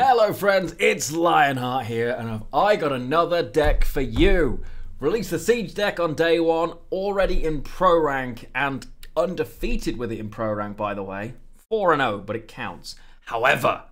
Hello friends, it's Lionheart here and have I got another deck for you. Released the Siege deck on day one, already in Pro Rank and undefeated with it in Pro Rank by the way. 4-0, but it counts. However,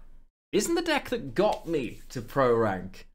isn't the deck that got me to Pro Rank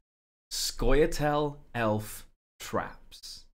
Scoia'tael Elf Traps?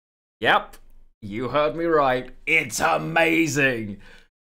Yep, you heard me right. It's amazing!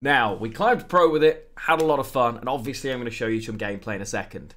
Now, we climbed pro with it, had a lot of fun, and obviously I'm going to show you some gameplay in a second.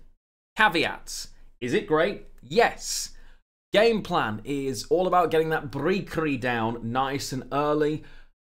Caveats. Is it great? Yes. Game plan is all about getting that Brikri down nice and early.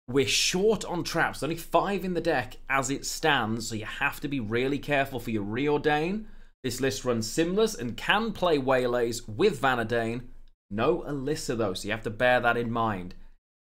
We're short on traps, only five in the deck as it stands, so you have to be really careful for your Ríordáin. This list runs Simlas and can play Waylays with Vanadain. No Alyssa though, so you have to bear that in mind.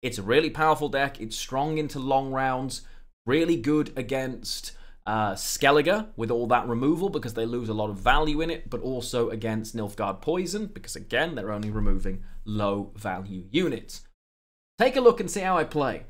It's a really powerful deck, it's strong into long rounds, Really good against uh, Skellige with all that removal because they lose a lot of value in it, but also against Nilfgaard Poison because, again, they're only removing low value units. Take a look and see how I play.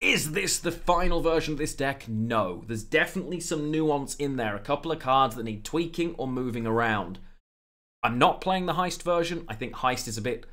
Is this the final version of this deck? No. There's definitely some nuance in there. A couple of cards that need tweaking or moving around. I'm not playing the Heist version. I think Heist is a bit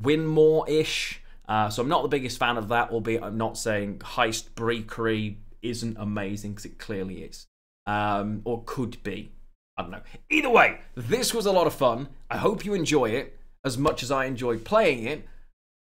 win more-ish. Uh, so I'm not the biggest fan of that, albeit I'm not saying Heist Brikri isn't amazing, because it clearly is. Um, or could be. I don't know. Either way, this was a lot of fun. I hope you enjoy it as much as I enjoyed playing it.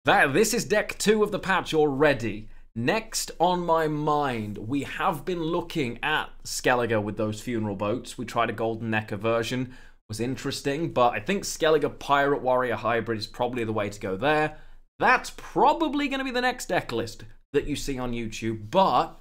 That This is deck two of the patch already. Next on my mind, we have been looking at Skellige with those funeral boats. We tried a Golden Nekker version, was interesting, but I think Skellige Pirate Warrior Hybrid is probably the way to go there. That's probably going to be the next deck list that you see on YouTube, but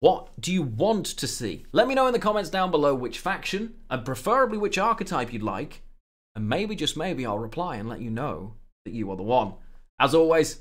what do you want to see? Let me know in the comments down below which faction, and preferably which archetype you'd like, and maybe, just maybe, I'll reply and let you know that you are the one. As always,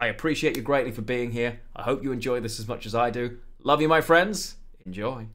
I appreciate you greatly for being here. I hope you enjoy this as much as I do. Love you, my friends. Enjoy.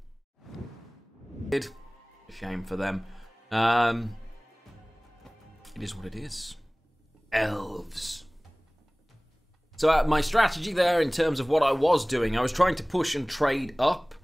Shame for them. Um, it is what it is elves. So uh, my strategy there in terms of what I was doing, I was trying to push and trade up.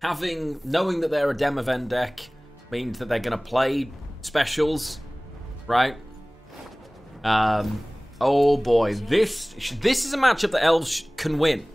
Having, knowing that they're a Demavend deck means that they're going to play specials, right? Um, oh boy, this this is a matchup that elves can win.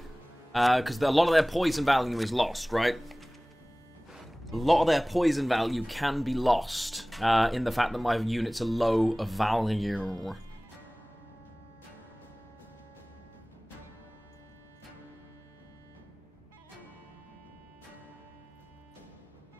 Because uh, a lot of their poison value is lost, right? A lot of their poison value can be lost uh, in the fact that my units are low value.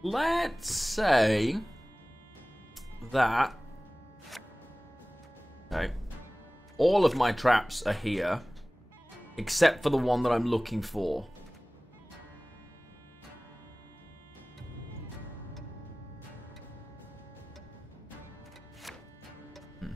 Let's say that... Okay. All of my traps are here, except for the one that I'm looking for. Hmm.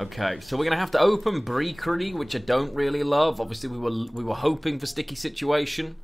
Okay, so we're gonna have to open Brikri, which I don't really love. Obviously, we were we were hoping for sticky situation.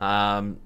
Um,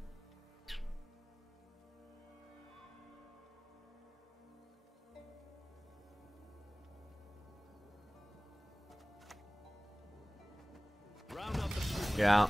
Yeah.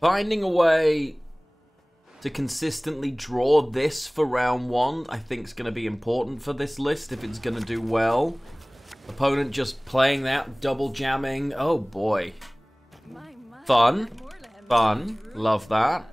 Finding a way to consistently draw this for round one, I think is going to be important for this list if it's going to do well. Opponent just playing that, double jamming. Oh boy. Fun. Fun. Love that.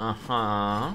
Uh-huh.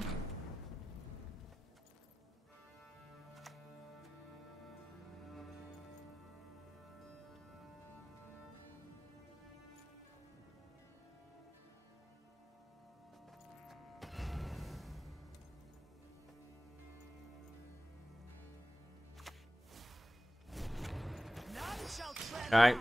Alright.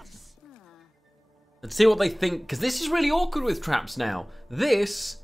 Let's see what they think, because this is really awkward with traps now. This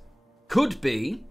could be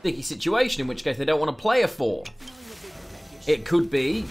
sticky situation, in which case they don't want to play a 4. It could be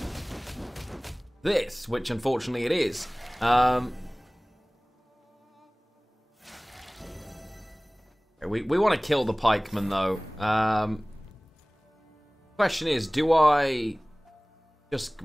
this, which unfortunately it is. Um, we, we want to kill the pikeman, though. Um, question is, do I just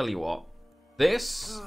Tell you what. This...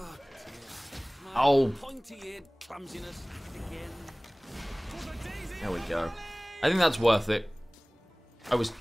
Oh. There we go. I think that's worth it. I was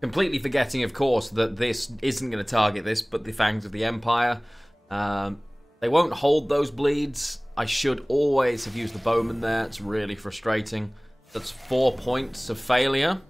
completely forgetting, of course, that this isn't going to target this, but the Fangs of the Empire. Um, they won't hold those bleeds. I should always have used the Bowman there. It's really frustrating. That's four points of failure.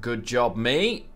Good job, me.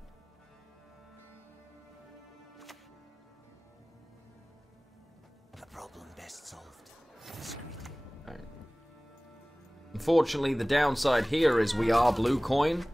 Unfortunately, the downside here is we are blue coin.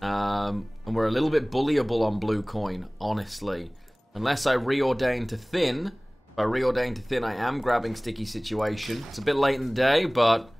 Um, and we're a little bit bullyable on blue coin, honestly. Unless I reordain to thin. If I reordain to thin, I am grabbing sticky situation. It's a bit late in the day, but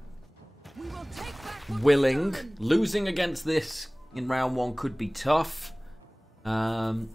willing. Losing against this in round one could be tough. Um,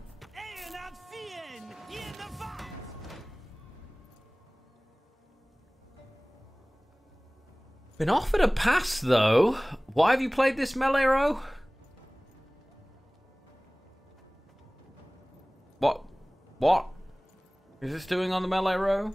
Been offered a pass, though. Why have you played this melee row? What? What? Is this doing on the melee row?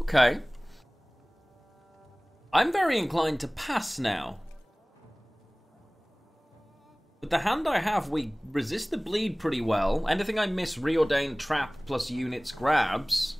Okay. I'm very inclined to pass now. With the hand I have, we resist the bleed pretty well. Anything I miss, reordained trap plus units grabs.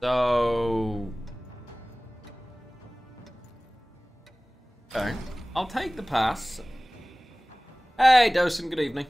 So... Okay. I'll take the pass. Hey, Dosen, good evening.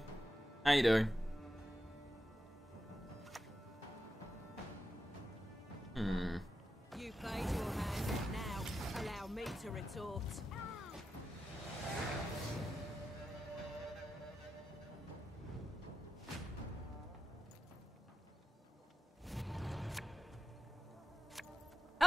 How you doing? Hmm.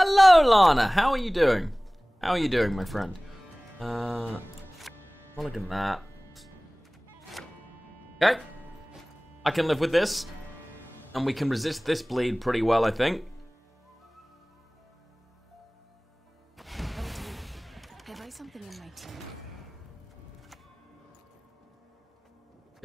Hello, Lana. How are you doing? How are you doing, my friend? Uh, look at that. Okay. I can live with this. And we can resist this bleed pretty well, I think. Have I something in my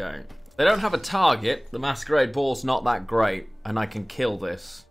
Okay. They don't have a target. The Masquerade Ball's not that great. And I can kill this.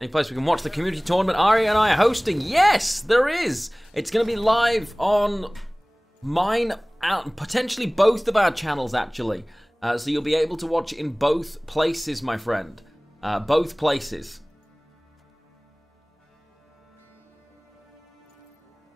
Any place we can watch the community tournament Ari and I are hosting? Yes, there is. It's going to be live on mine, and potentially both of our channels, actually. Uh, so you'll be able to watch it in both places, my friend. Uh, both places.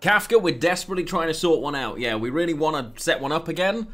Kafka, we're desperately trying to sort one out. Yeah, we really want to set one up again.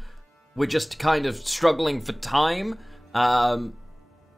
We're just kind of struggling for time. Um,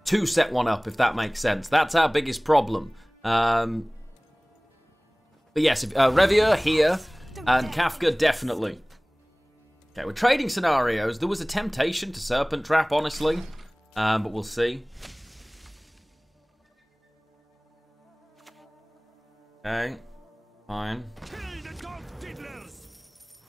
to set one up, if that makes sense. That's our biggest problem. Um, but yes, if, uh, Revia here, and Kafka definitely. Okay, we're trading scenarios. There was a temptation to Serpent Trap, honestly, um, but we'll see. Okay, fine.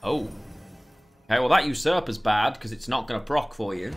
Oh. Okay, well that Usurper's bad, because it's not going to proc for you.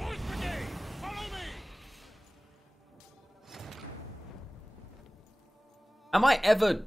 Am I ever...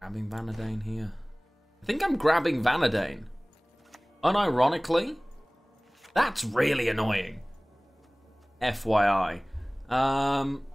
Grabbing Vanadain here. I think I'm grabbing Vanadain. Unironically, that's really annoying. FYI. Um,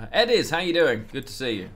Uh, Ed is, how you doing? Good to see you.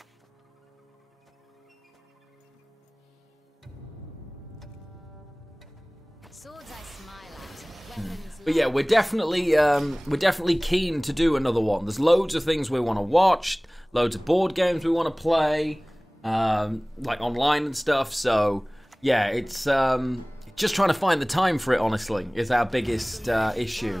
But yeah, we're definitely um, we're definitely keen to do another one. There's loads of things we want to watch, loads of board games we want to play um, like online and stuff. So yeah, it's um, just trying to find the time for it. Honestly, is our biggest uh, issue.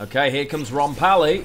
Okay, here comes Ron Pally,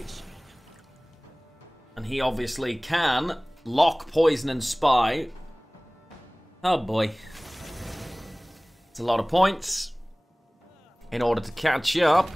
and he obviously can lock, poison, and spy. Oh boy. It's a lot of points in order to catch up.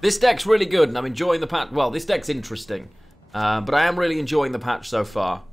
This deck's really good, and I'm enjoying the patch. Well, this deck's interesting, uh, but I am really enjoying the patch so far.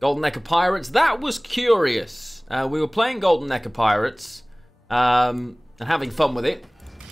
Golden Nekker Pirates. That was curious. Uh, we were playing Golden Nekker Pirates um, and having fun with it.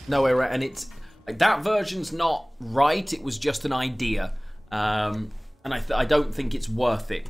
Nowhere, and it's like that version's not right. It was just an idea, um, and I, I don't think it's worth it.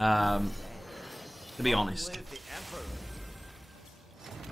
Um, to be honest.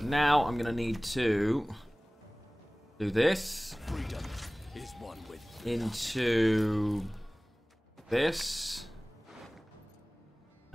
Now I'm gonna need to do this into this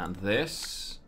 and this.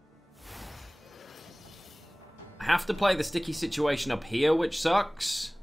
I have to play the sticky situation up here, which sucks.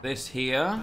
This here.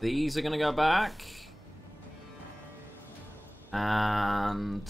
These are going to go back. And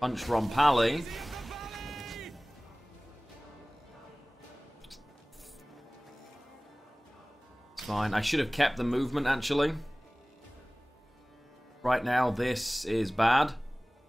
punch Rompali. Fine. I should have kept the movement, actually. Right now, this is bad.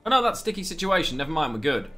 Oh no, that's sticky situation. Never mind, we're good.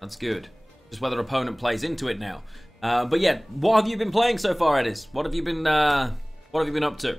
That's good. Just whether opponent plays into it now. Uh, but yeah, what have you been playing so far, Edis? What have you been, uh, what have you been up to?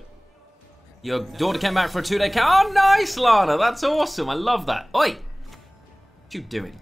Your daughter came back for a two-day camp. Oh, nice, Lana. That's awesome. I love that. Oi! What you doing?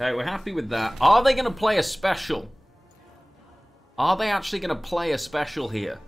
Okay, we're happy with that. Are they going to play a special? Are they actually going to play a special here?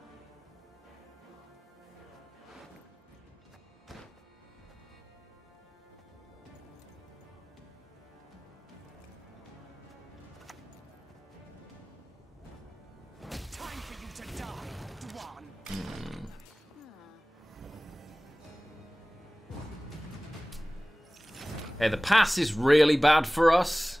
Okay, the pass is really bad for us.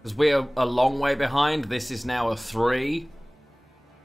Because we're a long way behind. This is now a 3.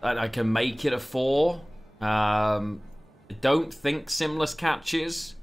And I can make it a 4. Um, I don't think Simlas catches.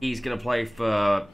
He's going to play for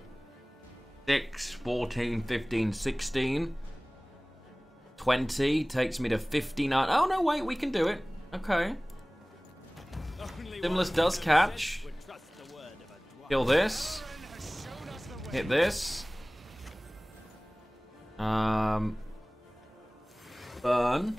6, 14, 15, 16. 20 takes me to 59. Oh, no, wait, we can do it. Okay. Simlas does catch. Kill this. Hit this. Um, burn.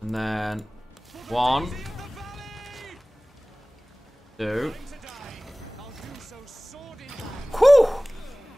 And then one, two. Whew!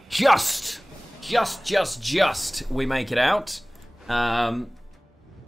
Just, just, just, just, we make it out. Um,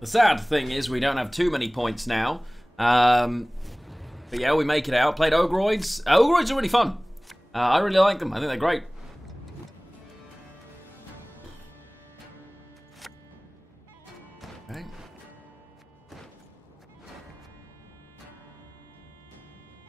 the sad thing is we don't have too many points now. Um, but yeah, we make it out. Played Ogroids. Ogroids are really fun. Uh, I really like them. I think they're great.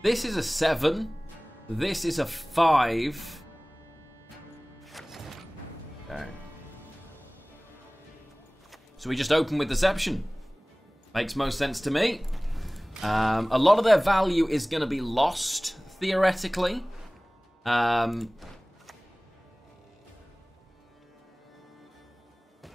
This is a 7. This is a 5. Okay. So we just open with Deception. Makes most sense to me. Um, a lot of their value is going to be lost, theoretically. Um,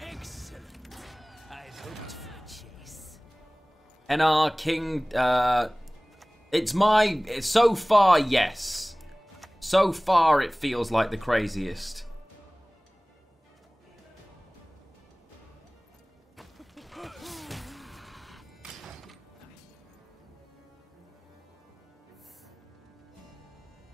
Excellent. I hoped for chase. NR King. Uh, it's my. So far, yes. So far, it feels like the craziest.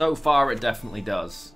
So far, it definitely does.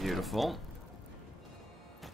Beautiful.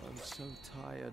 I'm so tired.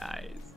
Nice.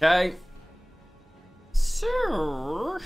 Okay. Sir.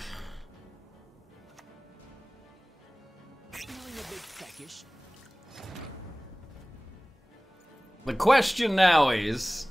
The question now is...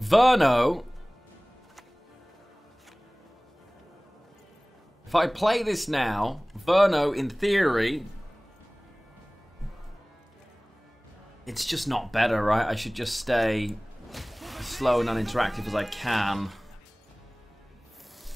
Verno... If I play this now, Verno, in theory... it's just not better, right? I should just stay as slow and uninteractive as I can.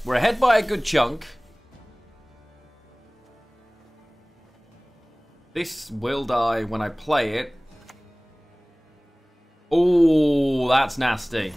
We're ahead by a good chunk. This will die when I play it. Oh, that's nasty.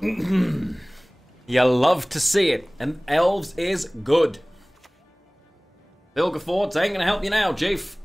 you love to see it, and elves is good. Bill Gafford ain't gonna help you now, Chief.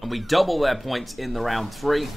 And we double their points in the round three.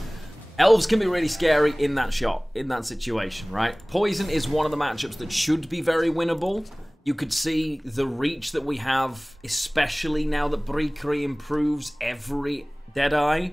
Elves can be really scary in that shot, in that situation, right? Poison is one of the matchups that should be very winnable. You could see the reach that we have, especially now that Brikri improves every Deadeye.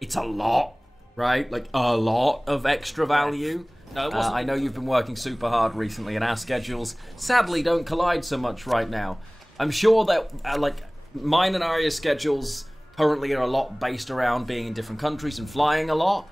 It's a lot right? Like a lot of extra value. No, uh, I know you've been working super hard recently, and our schedules sadly don't collide so much right now. I'm sure that uh, like mine and Arya's schedules currently are a lot based around being in different countries and flying a lot,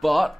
but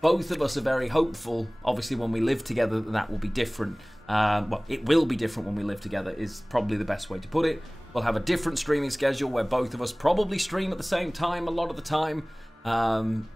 both of us are very hopeful. Obviously, when we live together, that will be different. Um, well, it will be different when we live together. Is probably the best way to put it. We'll have a different streaming schedule where both of us probably stream at the same time a lot of the time. Um,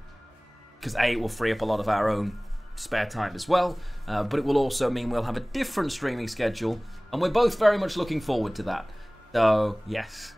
because A, it will free up a lot of our own spare time as well, uh, but it will also mean we'll have a different streaming schedule, and we're both very much looking forward to that. So, yes.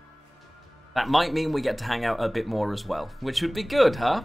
That might mean we get to hang out a bit more as well, which would be good, huh?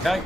Okay.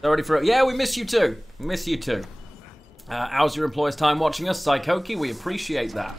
They're ready for it. Yeah, we miss you too. Miss you too. Uh, how's your employer's time watching us? Psychoki, we appreciate that.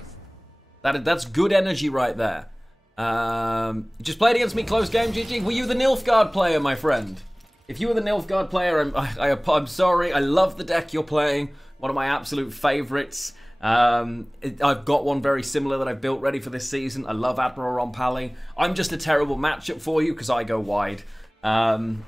that. That's good energy right there. Um, just played against me close game, GG. Were you the Nilfgaard player, my friend? If you were the Nilfgaard player, I'm, I, I'm sorry. I love the deck you're playing. One of my absolute favorites. Um, it, I've got one very similar that I've built ready for this season. I love Admiral Ron Pally. I'm just a terrible matchup for you because I go wide. Um,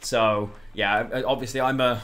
so, yeah, obviously I'm a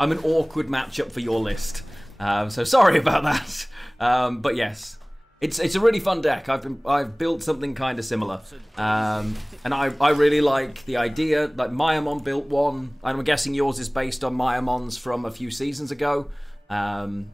I'm an awkward matchup for your list. Um, so sorry about that. Um, but yes, it's it's a really fun deck. I've been I've built something kind of similar, um, and I I really like the idea. Like Mayamon built one, and I'm guessing yours is based on Mayamon's from a few seasons ago, um,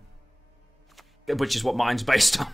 which is what mine's based on.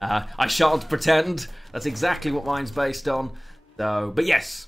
Uh, I shan't pretend that's exactly what mine's based on. So, but yes,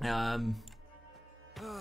um,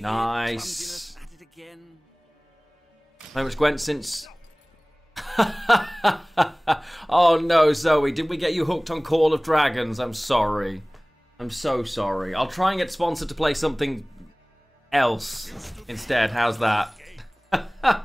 Nice. How much Gwent since... oh no, Zoe, did we get you hooked on Call of Dragons? I'm sorry. I'm so sorry. I'll try and get sponsored to play something else instead. How's that?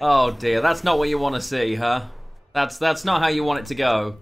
oh dear, that's not what you want to see, huh? That's that's not how you want it to go.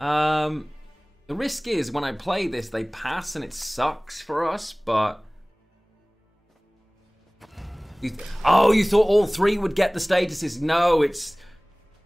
Um, the risk is when I play this, they pass and it sucks for us, but oh, you thought all three would get the statuses. No, it's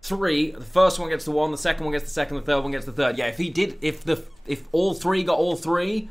three. The first one gets the one, the second one gets the second, the third one gets the third. Yeah, if he did, if the if all three got all 3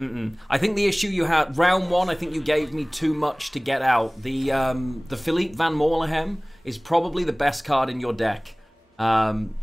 mm -mm. I think the issue you had round one. I think you gave me too much to get out. The um, the Philippe Van Moorlehem is probably the best card in your deck. Um,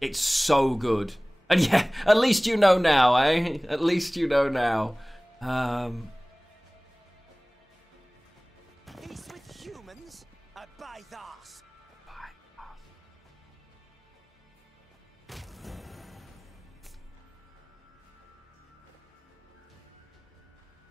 it's so good, and yeah, at least you know now, eh? At least you know now. Um,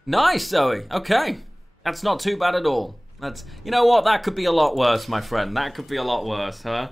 Nice, Zoe. Okay. That's not too bad at all. That's, you know what? That could be a lot worse, my friend. That could be a lot worse, huh?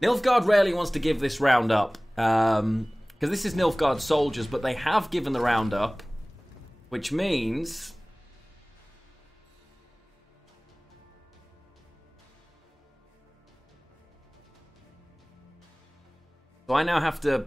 Nilfgaard rarely wants to give this round up. Um, because this is Nilfgaard soldiers, but they have given the round up. Which means... So I now have to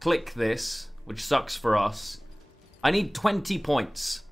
click this, which sucks for us. I need 20 points.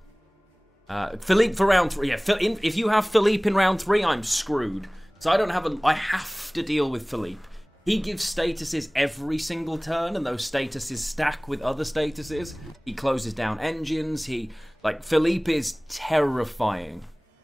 Uh, Philippe for round three. Yeah, if you have Philippe in round three, I'm screwed. So I don't have a... I have to deal with Philippe. He gives statuses every single turn, and those statuses stack with other statuses. He closes down engines. He... Like, Philippe is terrifying.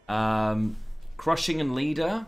Um, Crushing and Leader.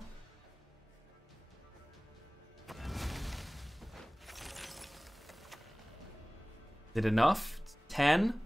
It enough? 10?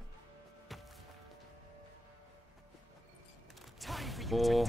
Four,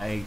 eight.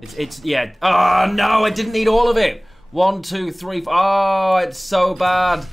It's, it's, yeah. Oh, no, I didn't need all of it. One, two, three, four. Oh, it's so bad.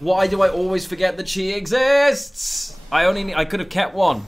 Why do I always forget that she exists? I only need, I could have kept one.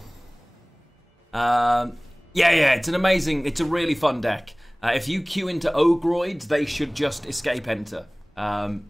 Um, yeah, yeah, it's an amazing, it's a really fun deck. Uh, if you queue into Ogroids, they should just escape enter. Um,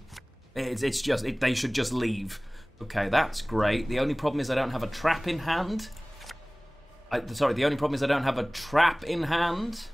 it's, it's just, it, they should just leave. Okay, that's great. The only problem is I don't have a trap in hand. I, sorry, the only problem is I don't have a trap in hand.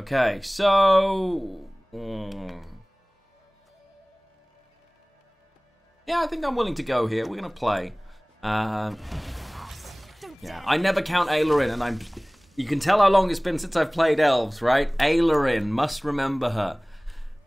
Okay, so... Mm. Yeah, I think I'm willing to go here. We're going to play. Um, yeah, I never count Ayla in, and I'm... You can tell how long it's been since I've played Elves, right? Ayla must remember her.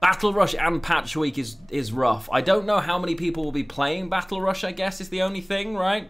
Battle Rush and Patch Week is, is rough. I don't know how many people will be playing Battle Rush, I guess, is the only thing, right?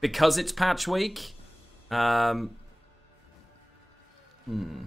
Because it's Patch Week. Um, hmm.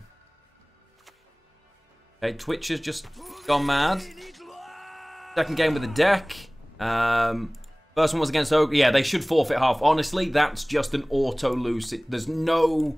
Okay, Twitch has just gone mad. Second game with the deck. Um, first one was against Ogre. Yeah, they should forfeit half. Honestly, that's just an auto lose. There's no...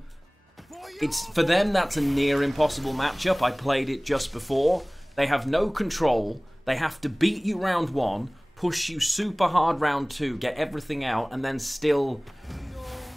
It's For them, that's a near impossible matchup. I played it just before. They have no control. They have to beat you round one, push you super hard round two, get everything out, and then still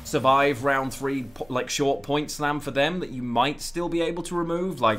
survive round three, like short point slam for them that you might still be able to remove. Like,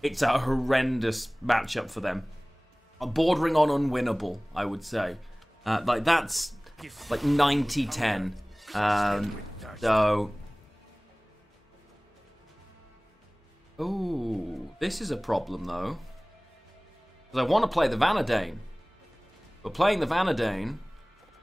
it's a horrendous matchup for them. Bordering on unwinnable, I would say. Uh, like, that's like 90-10. Um, so... Ooh, this is a problem, though. Because I want to play the Vanadain. But playing the Vanadain,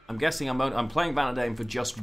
I'm guessing I'm, I'm playing Vanadain for just...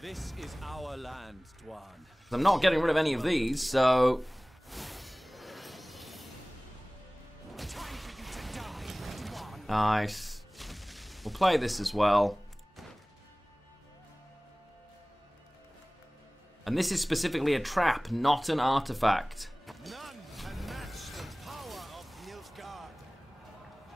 This is our land, Dwan. I'm not getting rid of any of these, so... Nice. We'll play this as well. And this is specifically a trap, not an artifact.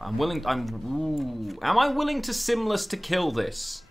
I'm willing, I'm, ooh. Am I willing to Simlas to kill this?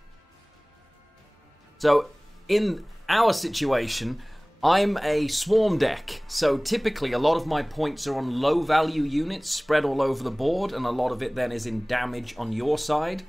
So, in our situation, I'm a swarm deck, so typically a lot of my points are on low value units spread all over the board, and a lot of it then is in damage on your side.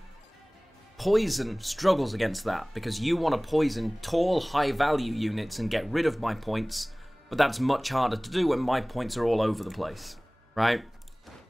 Poison struggles against that, because you want to poison tall, high value units and get rid of my points, but that's much harder to do when my points are all over the place, right?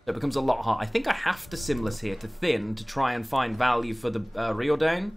It becomes a lot harder. I think I have to Simlas here to thin to try and find value for the uh, Ríordáin.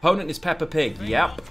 Opponent is Peppa Pig. Yep.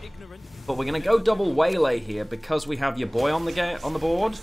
But we're going to go double Waylay here because we have your boy on the on the board.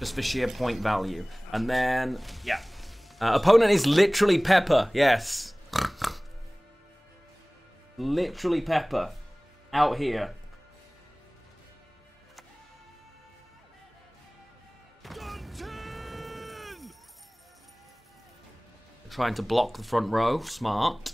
Just for sheer point value. And then, yeah. Uh, opponent is literally Pepper. Yes. literally Pepper. Out here. Trying to block the front row. Smart.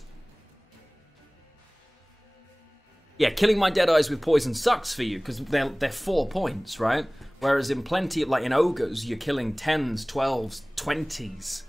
yeah, killing my Deadeyes with poison sucks for you because they're, they're four points, right? Whereas in plenty, like in Ogres, you're killing 10s, 12s, 20s.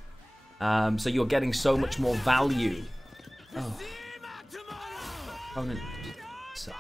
Um, so you're getting so much more value. Oh. Opponent suck.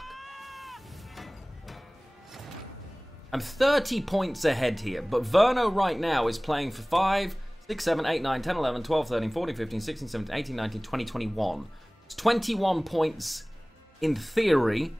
I'm 30 points ahead here, but Verno right now is playing for 5, 6, 7, 8, 9, 10, 11, 12, 13, 14, 15, 16, 17, 18, 19, 20, 21. It's 21 points in theory,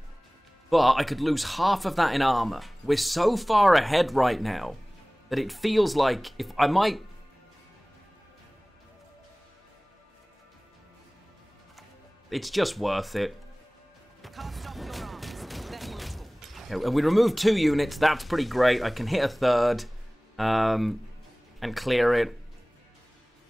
but I could lose half of that in armor. We're so far ahead right now that it feels like if I might... It's just worth it. Okay, and we remove two units. That's pretty great. I can hit a third um, and clear it.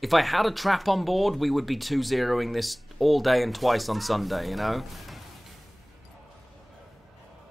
If I had a trap on board, we would be 2-0ing this all day and twice on Sunday, you know?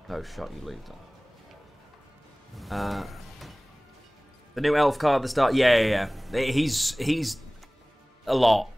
No shot, you lose. Uh, the new elf card at the start. Yeah, yeah, yeah. He's he's a lot.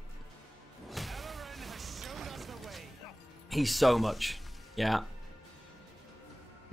He's so much. Yeah.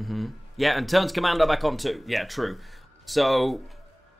Mm-hmm. Yeah, and turns commander back on too. Yeah, true. So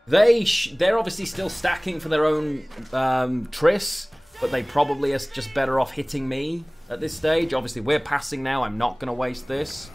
they they're obviously still stacking for their own um, Triss, but they probably are just better off hitting me at this stage. Obviously, we're passing now. I'm not going to waste this.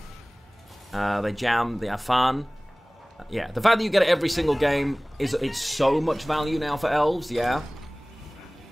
Uh, they jam the Afan. Yeah, the fact that you get it every single game is it's so much value now for elves. Yeah.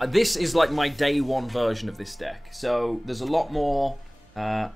Uh, this is like my day one version of this deck. So there's a lot more. Uh,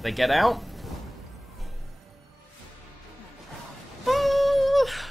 They get out.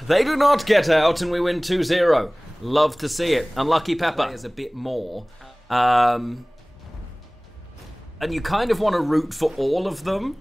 They do not get out, and we win 2-0. Love to see it. Unlucky Pepper is a bit more. Um, and you kind of want to root for all of them,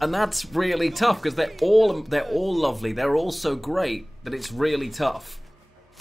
and that's really tough because they're all they're all lovely. They're all so great that it's really tough.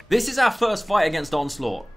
This is our first fight against Onslaught.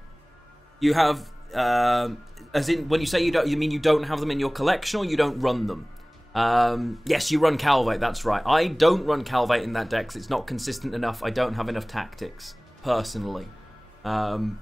You have, um, as in when you say you don't, you mean you don't have them in your collection or you don't run them. Um, yes, you run Calveit, that's right. I don't run Calveit in that deck it's not consistent enough. I don't have enough tactics, personally. Um,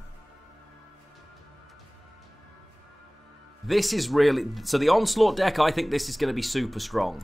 this is really... So the Onslaught deck, I think this is going to be super strong.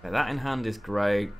Okay, that in hand is great.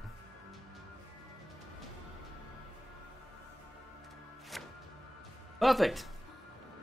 Perfect.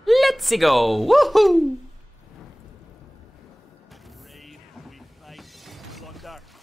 Let's go. Woohoo!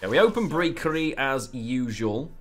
Yeah, we open Brikri as usual.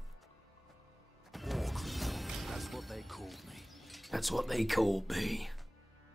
That's what they called me. That's what they called me.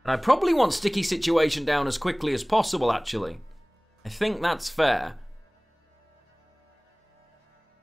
And I probably want Sticky Situation down as quickly as possible, actually. I think that's fair.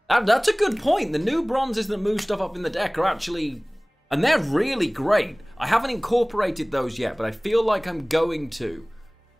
That, that's a good point. The new bronzes that move stuff up in the deck are actually... And they're really great. I haven't incorporated those yet, but I feel like I'm going to.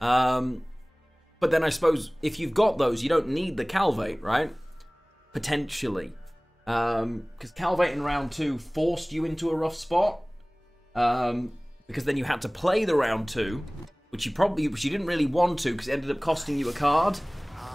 Um, but then I suppose if you've got those, you don't need the Calveit, right? Potentially. Because um, Calveit in round two forced you into a rough spot. Um, because then you had to play the round two, which you probably which you didn't really want to because it ended up costing you a card.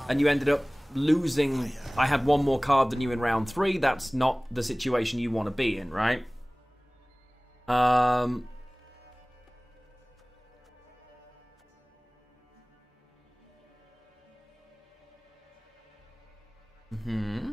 And you ended up losing. I had one more card than you in round three. That's not the situation you want to be in, right? Um, Hmm.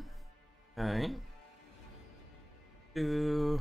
Okay. Do.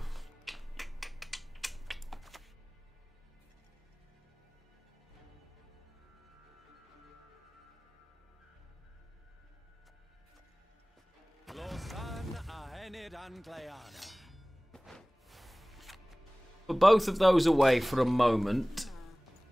Put both of those away for a moment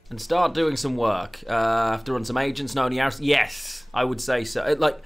and start doing some work. Uh, have to run some agents, no any Yes, I would say so. It, like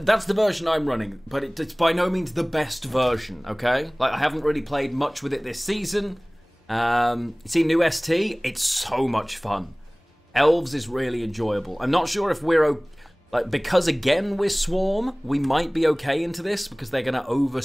that's the version I'm running, but it, it's by no means the best version, okay? Like, I haven't really played much with it this season. Um, see, new ST, it's so much fun. Elves is really enjoyable. I'm not sure if we're... Like, because again, we're Swarm, we might be okay into this because they're going to over...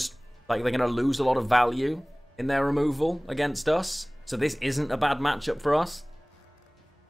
Like, they're going to lose a lot of value in their removal against us. So this isn't a bad matchup for us.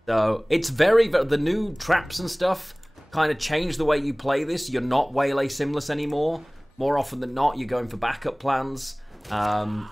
So, it's very... The new traps and stuff kind of change the way you play this. You're not Waylay Simlas anymore. More often than not, you're going for backup plans. Um,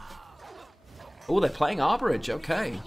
oh, they're playing Arborage. Okay.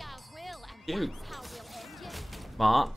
Cute. Smart.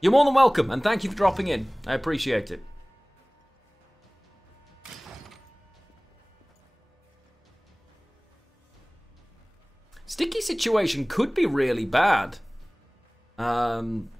You're more than welcome, and thank you for dropping in. I appreciate it. Sticky situation could be really bad. Um,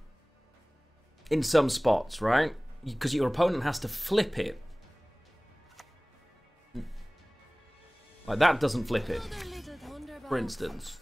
in some spots, right? Because your opponent has to flip it. Like that doesn't flip it, for instance.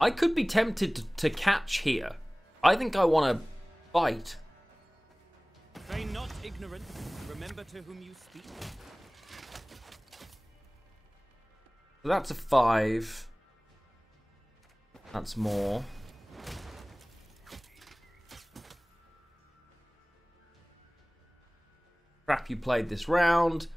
I could be tempted to, to catch here. I think I want to bite. Not ignorant. Remember to whom you speak. So that's a five. That's more. Crap, you played this round.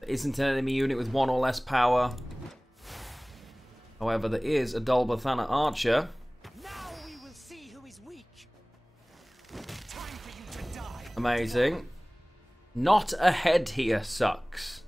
There isn't an enemy unit with one or less power. However, there is a Dol Blathanna Archer. Now we will see who is weak. Time for you to die. Amazing. Not ahead here sucks.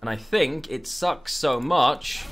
And I think it sucks so much.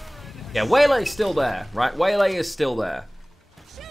Yeah, Waylay is still there, right? Waylay is still there.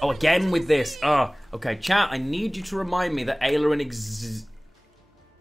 Oh, again with this. Oh, okay, chat, I need you to remind me that Ayla ex...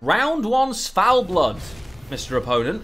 Round one's foul blood, Mr. Opponent.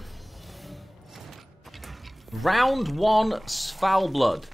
Round one, foul blood.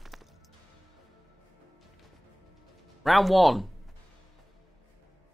Round one.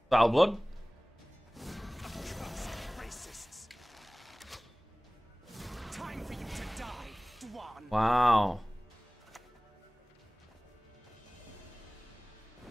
Foul blood. Wow.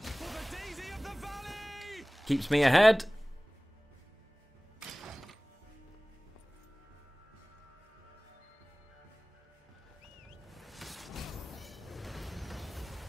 For the daisy of the valley! Keeps me ahead.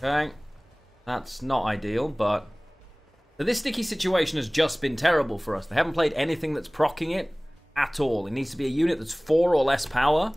Okay. That's not ideal, but... But this sticky situation has just been terrible for us. They haven't played anything that's procking it at all. It needs to be a unit that's four or less power.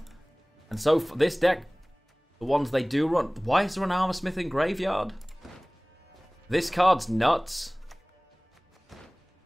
And so for this deck, the ones they do run... Why is there an Armor Smith in Graveyard? This card's nuts.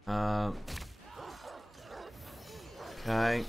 Uh, okay.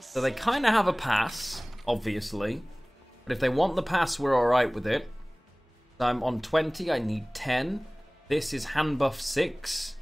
So they kind of have a pass, obviously. But if they want the pass, we're alright with it. I'm on 20, I need 10. This is hand buff 6.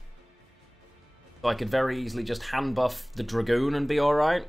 So I could very easily just hand buff the Dragoon and be alright.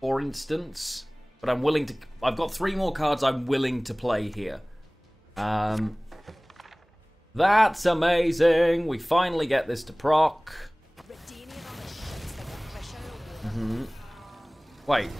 For instance. But I'm willing to... I've got three more cards I'm willing to play here. Um, that's amazing. We finally get this to proc. Fish out of water. Wait.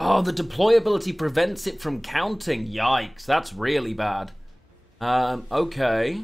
Oh, the deployability prevents it from counting. Yikes, that's really bad. Um, okay.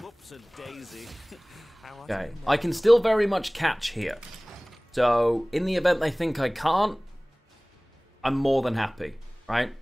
Whoops a daisy. Okay. I can still very much catch here. So, in the event they think I can't, I'm more than happy, right?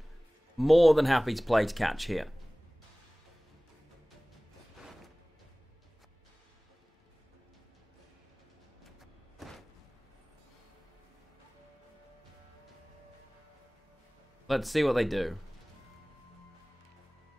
More than happy to play to catch here. Let's see what they do.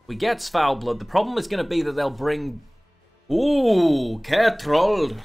We get foul blood. The problem is going to be that they'll bring Ooh, Kertrold.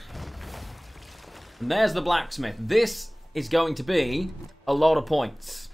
And there's the blacksmith. This is going to be a lot of points.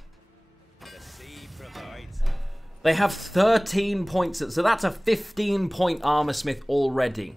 They have 13 points, so that's a 15 point armor smith already.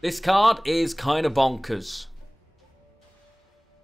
This card is kind of bonkers.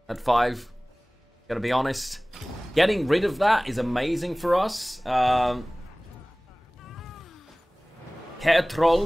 At 5, gotta be honest. Getting rid of that is amazing for us. Um,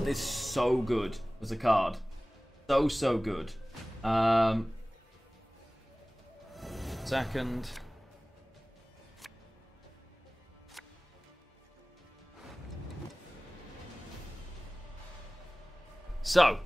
is so good as a card. So, so good. Um, second. So,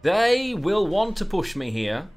they will want to push me here.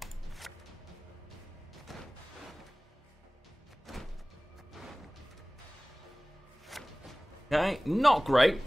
Okay, not great.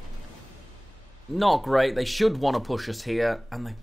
Not great. They should want to push us here, and they.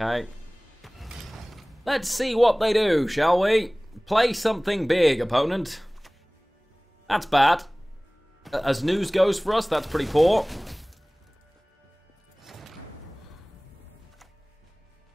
Okay. Let's see what they do, shall we? Play something big, opponent. That's bad. As news goes for us, that's pretty poor.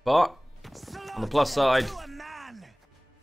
But, on the plus side.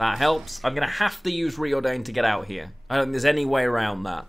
That helps. I'm going to have to use Ríordáin to get out here. I don't think there's any way around that.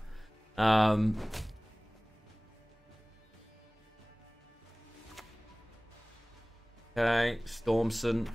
Um, okay, Stormson.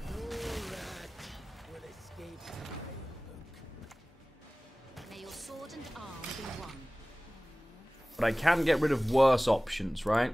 But I can get rid of worse options, right?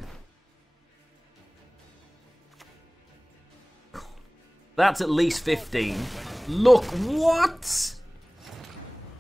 That's at least 15. Look, what?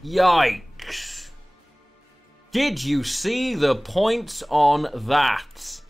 Yikes. Did you see the points on that?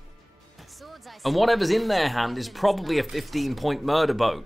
And whatever's in their hand is probably a 15 point murder boat.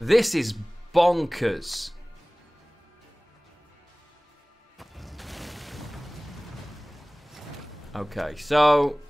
This is bonkers. Okay, so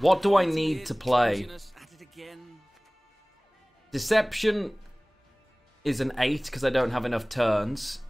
What do I need to play? Deception is an 8 because I don't have enough turns.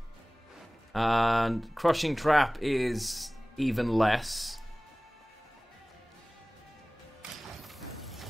And Crushing Trap is even less.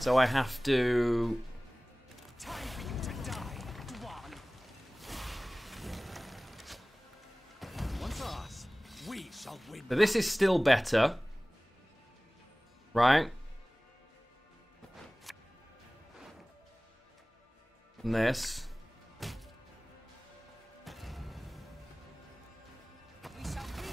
So I have to... But this is still better. Right? Than this.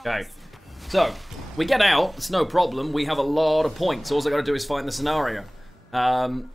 Okay. So, we get out. It's no problem. We have a lot of points. All I got to do is find the scenario. Um,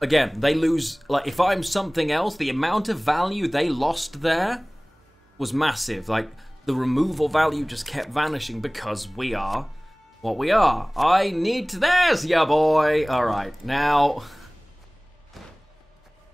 again, they lose. Like, if I'm something else, the amount of value they lost there was massive. Like, the removal value just kept vanishing because we are what we are. I need to. There's ya boy. All right, now.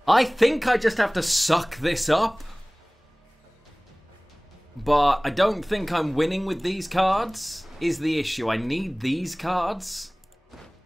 I think I just have to suck this up. But I don't think I'm winning with these cards, is the issue. I need these cards,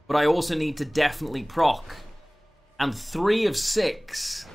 but I also need to definitely proc. And three of six.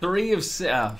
Three of six. Uh,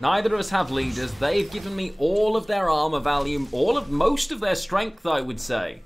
Neither of us have leaders. They've given me all of their armor value, all of most of their strength, I would say.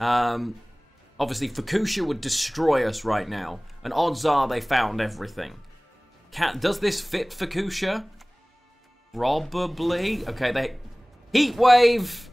Um, obviously, Fucusya would destroy us right now, and odds are they found everything. Can, does this fit Fucusya? Probably. Okay, they... Heat wave!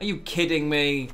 Are you kidding me?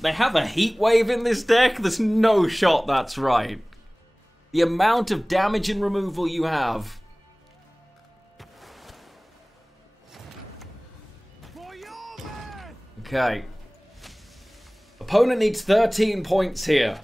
They- have a heat wave in this deck? There's no shot that's right. The amount of damage and removal you have. Okay. Opponent needs 13 points here.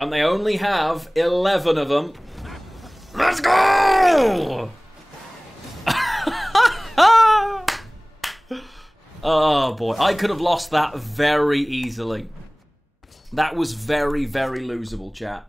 And they only have 11 of them. Let's go! Oh boy, I could have lost that very easily. That was very, very losable, chat.